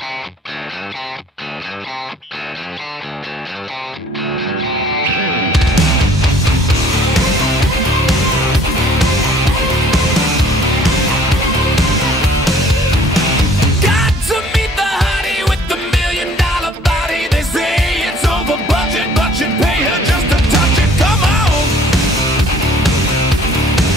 Thank you.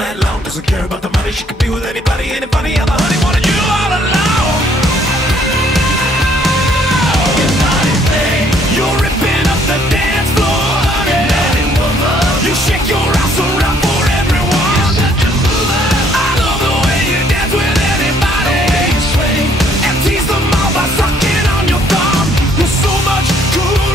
That long Doesn't care about the money. She could be with anybody, anybody, I'm a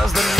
does the